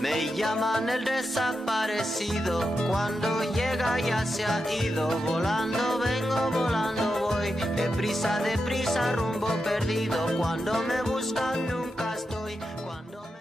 Me llaman el desaparecido, cuando llega ya se ha ido, volando vengo, volando voy, deprisa, deprisa, rumbo perdido, cuando me buscan nunca estoy, cuando me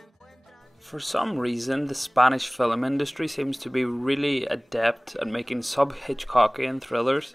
For some reason, the Spanish film industry seems to be really adept at making sub Hitchcockian thrillers.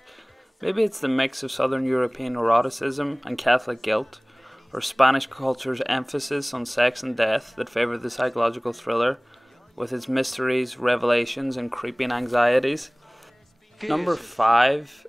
Maybe it's the mix of Southern European eroticism and Catholic guilt, or Spanish culture's emphasis on sex and death that favour the psychological thriller, with its mysteries, revelations, and creeping anxieties. Number five,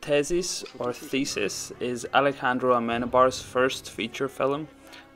Tesis or Thesis is Alejandro Amenabar's first feature film.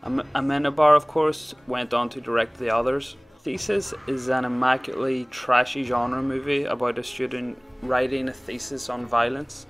Amenabar, of course, went on to direct the others. Thesis is an immaculately trashy genre movie about a student writing a thesis on violence.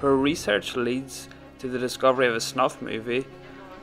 Her research leads to the discovery of a snuff movie.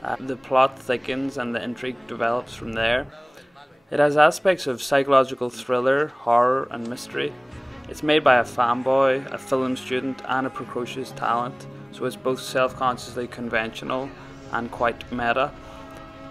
Uh, the plot thickens and the intrigue develops from there. It has aspects of psychological thriller, horror, and mystery. It's made by a fanboy, a film student, and a precocious talent, so it's both self consciously conventional and quite meta.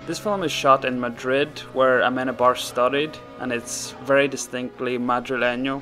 This film is shot in Madrid, where Amenabar studied, and it's very distinctly Madrileño.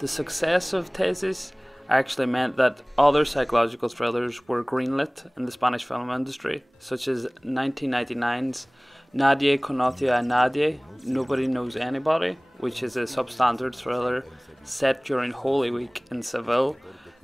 The success of Tesis actually meant that other psychological thrillers were greenlit in the Spanish film industry, such as 1999's Nadie conoce a nadie, Nobody Knows Anybody, which is a substandard thriller set during Holy Week in Seville,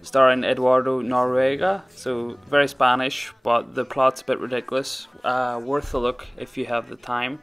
starring Eduardo Noriega. So very Spanish, but the plot's a bit ridiculous. Uh, worth a look if you have the time.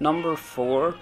Number four,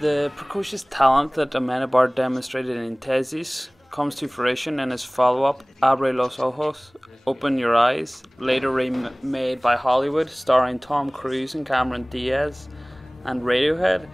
the precocious talent that Amenabar demonstrated in Thesis comes to fruition in his follow-up Abre los Ojos, Open Your Eyes, later remade by Hollywood, starring Tom Cruise and Cameron Diaz and Radiohead.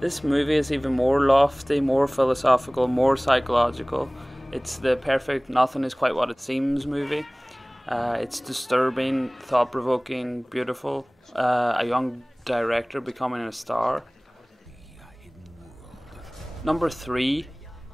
This movie is even more lofty, more philosophical, more psychological. It's the perfect nothing is quite what it seems movie. Uh, it's disturbing, thought provoking, beautiful. Uh, a young director becoming a star. Number three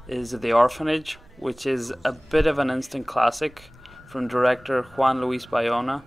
is The Orphanage, which is a bit of an instant classic from director Juan Luis Bayona,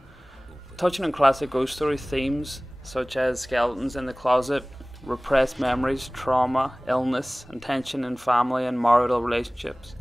touching on classic ghost story themes such as skeletons in the closet, repressed memories, trauma, illness, and tension in family and marital relationships.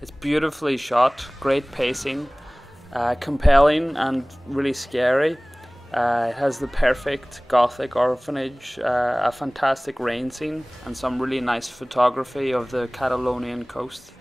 It's beautifully shot, great pacing, uh, compelling, and really scary. Uh, it has the perfect gothic orphanage, uh, a fantastic rain scene, and some really nice photography of the Catalonian coast.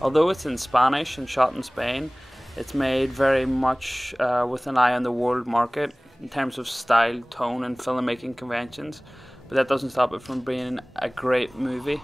Although it's in Spanish and shot in Spain, it's made very much uh, with an eye on the world market in terms of style, tone, and filmmaking conventions, but that doesn't stop it from being a great movie.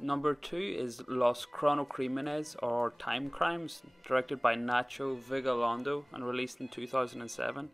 Number two is Los Cronocrímenes or Time Crimes, directed by Nacho Vigalondo and released in 2007.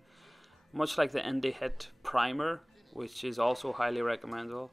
Much like the indie hit Primer, which is also highly recommendable,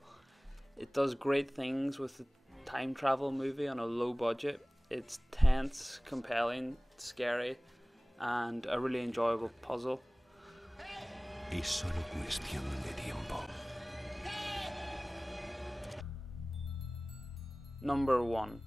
it does great things with the time travel movie on a low budget. It's tense, compelling, scary, and a really enjoyable puzzle. Es solo cuestión de tiempo. Number one.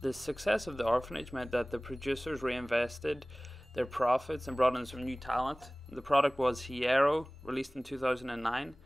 The success of the orphanage meant that the producers reinvested their profits and brought in some new talent. The product was Hierro, released in 2009.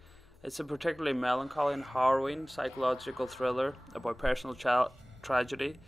It's a particularly melancholy and harrowing psychological thriller about personal child tragedy,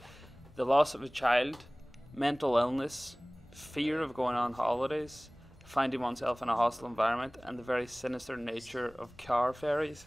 the loss of a child, mental illness, fear of going on holidays, finding oneself in a hostile environment, and the very sinister nature of car ferries.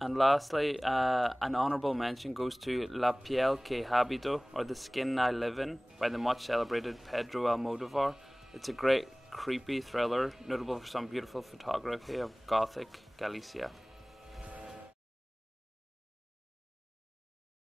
And lastly, uh, an honourable mention goes to La piel que habito, or The Skin I Live In, by the much celebrated Pedro Almodovar. It's a great, creepy thriller, notable for some beautiful photography of Gothic Galicia.